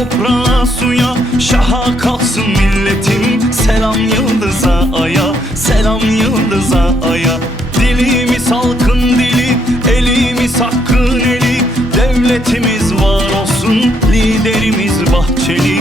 toprağa suya Şaha kalksın milletim Selam yıldıza aya Selam yıldıza aya. Dilimiz halkın dili Elimiz hakkın eli. Devletimiz var olsun Liderimiz bahçeli.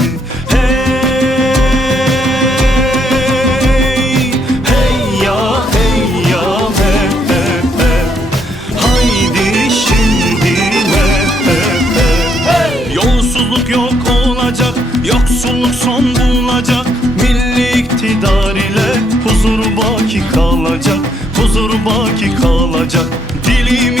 Yok olacak Yoksulluk son bulacak. Milli iktidar ile Huzur baki kalacak Huzur baki kalacak. Dilimiz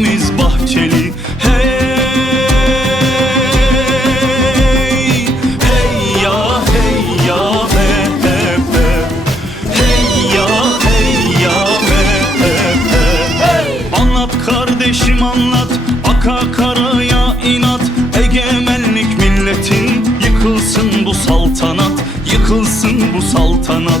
Yıkılsın bu saltanat.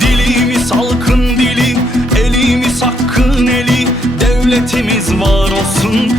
Dilimiz halkın dili, elimiz hakkın eli. Devletimiz var olsun,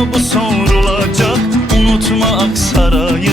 Hesabı sorulacak. Unutma Aksaray'ı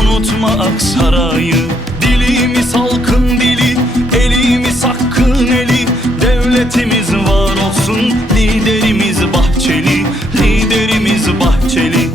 Unutma Aksaray'ı. Dilimiz halkın dili Elimiz hakkın eli. Devletimiz var olsun Liderimiz Bahçeli Liderimiz Bahçeli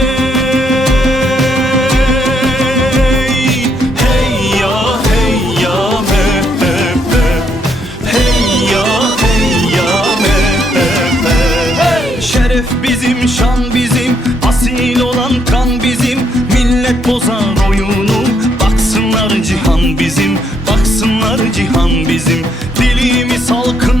bizim şan bizim Asil olan kan bizim. Millet bozar oyunu Baksınlar cihan bizim Baksınlar cihan bizim. Dilimiz halkın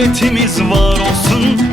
Devletimiz var olsun,